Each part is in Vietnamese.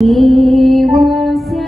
你我相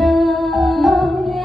爱，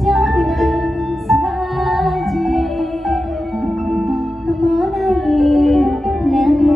将难擦肩。那么那一两年，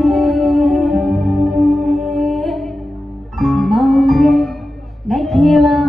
梦里来陪我。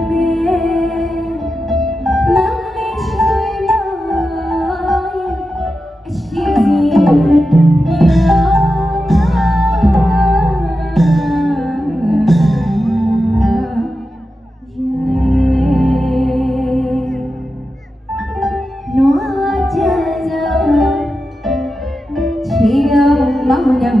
mong nhầm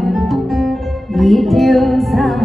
vì thương sao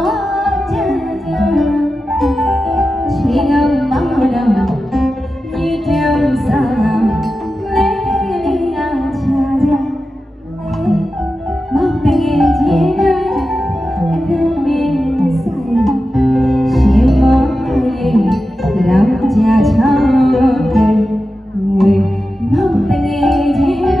made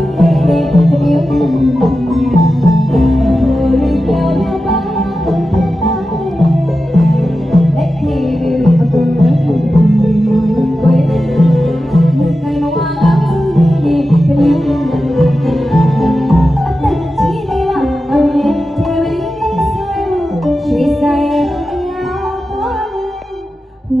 Thank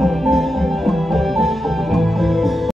you.